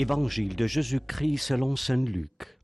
Évangile de Jésus-Christ selon Saint Luc.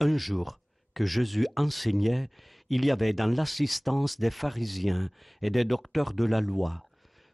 Un jour que Jésus enseignait, il y avait dans l'assistance des pharisiens et des docteurs de la loi,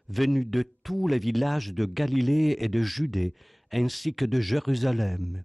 venus de tous les villages de Galilée et de Judée, ainsi que de Jérusalem.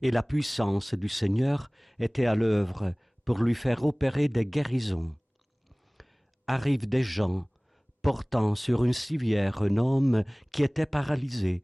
Et la puissance du Seigneur était à l'œuvre pour lui faire opérer des guérisons. Arrivent des gens portant sur une civière un homme qui était paralysé.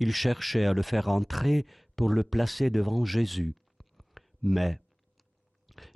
Ils cherchaient à le faire entrer pour le placer devant Jésus. Mais,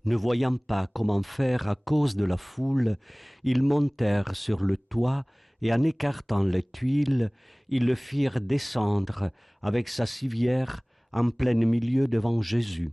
ne voyant pas comment faire à cause de la foule, ils montèrent sur le toit et en écartant les tuiles, ils le firent descendre avec sa civière en plein milieu devant Jésus.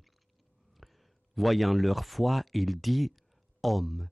Voyant leur foi, il dit, Homme,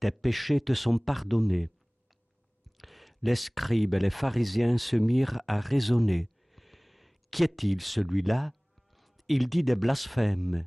tes péchés te sont pardonnés les scribes et les pharisiens se mirent à raisonner. Qui est-il celui-là? Il dit des blasphèmes.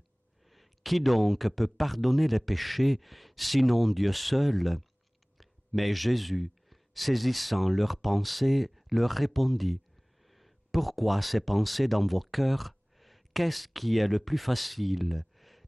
Qui donc peut pardonner les péchés, sinon Dieu seul? Mais Jésus, saisissant leurs pensées, leur répondit. Pourquoi ces pensées dans vos cœurs? Qu'est-ce qui est le plus facile?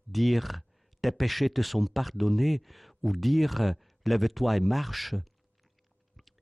Dire tes péchés te sont pardonnés ou dire lève-toi et marche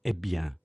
eh bien,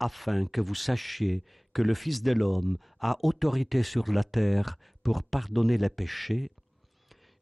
afin que vous sachiez que le Fils de l'homme a autorité sur la terre pour pardonner les péchés,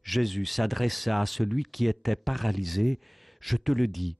Jésus s'adressa à celui qui était paralysé, Je te le dis,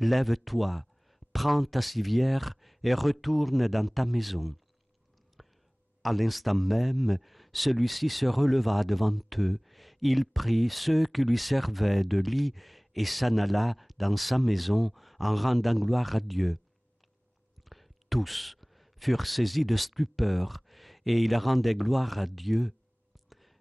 lève-toi, prends ta civière et retourne dans ta maison. À l'instant même, celui-ci se releva devant eux, il prit ceux qui lui servaient de lit et s'en alla dans sa maison en rendant gloire à Dieu. Tous furent saisis de stupeur, et ils rendaient gloire à Dieu.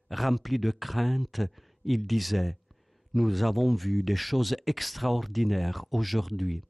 Remplis de crainte, ils disaient, Nous avons vu des choses extraordinaires aujourd'hui.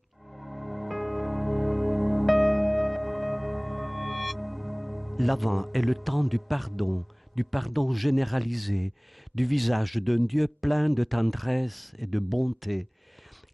L'avant est le temps du pardon, du pardon généralisé, du visage d'un Dieu plein de tendresse et de bonté,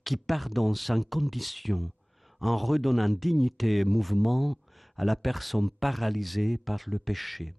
qui pardonne sans condition, en redonnant dignité et mouvement à la personne paralysée par le péché.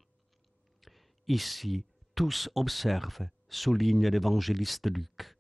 Ici, tous observent, souligne l'évangéliste Luc,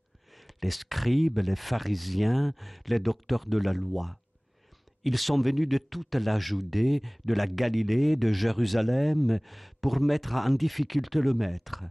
les scribes, les pharisiens, les docteurs de la loi. Ils sont venus de toute la Judée, de la Galilée, de Jérusalem, pour mettre en difficulté le Maître.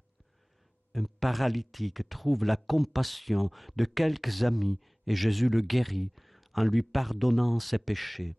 Un paralytique trouve la compassion de quelques amis et Jésus le guérit en lui pardonnant ses péchés.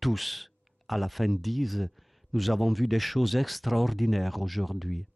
Tous, à la fin, disent, nous avons vu des choses extraordinaires aujourd'hui.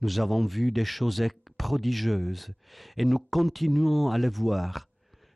Nous avons vu des choses prodigieuses et nous continuons à les voir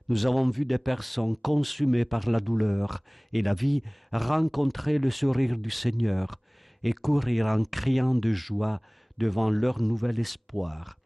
nous avons vu des personnes consumées par la douleur et la vie rencontrer le sourire du Seigneur et courir en criant de joie devant leur nouvel espoir.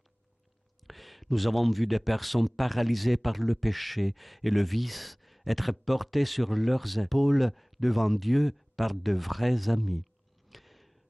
Nous avons vu des personnes paralysées par le péché et le vice être portées sur leurs épaules devant Dieu par de vrais amis.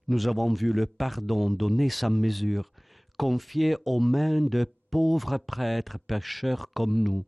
Nous avons vu le pardon donné sans mesure, confié aux mains de pauvres prêtres pécheurs comme nous,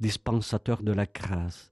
dispensateur de la grâce.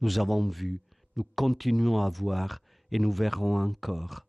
Nous avons vu, nous continuons à voir et nous verrons encore.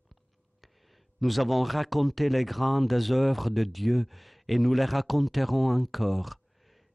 Nous avons raconté les grandes œuvres de Dieu et nous les raconterons encore.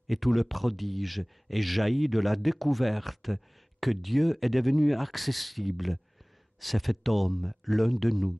Et tout le prodige est jailli de la découverte que Dieu est devenu accessible, s'est fait homme, l'un de nous,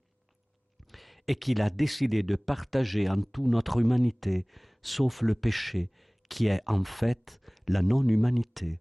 et qu'il a décidé de partager en tout notre humanité, sauf le péché, qui est en fait la non-humanité.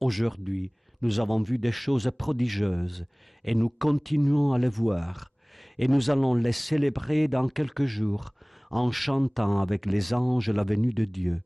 Aujourd'hui, nous avons vu des choses prodigieuses et nous continuons à les voir et nous allons les célébrer dans quelques jours en chantant avec les anges la venue de Dieu.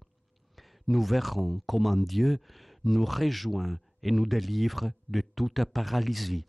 Nous verrons comment Dieu nous réjoint et nous délivre de toute paralysie.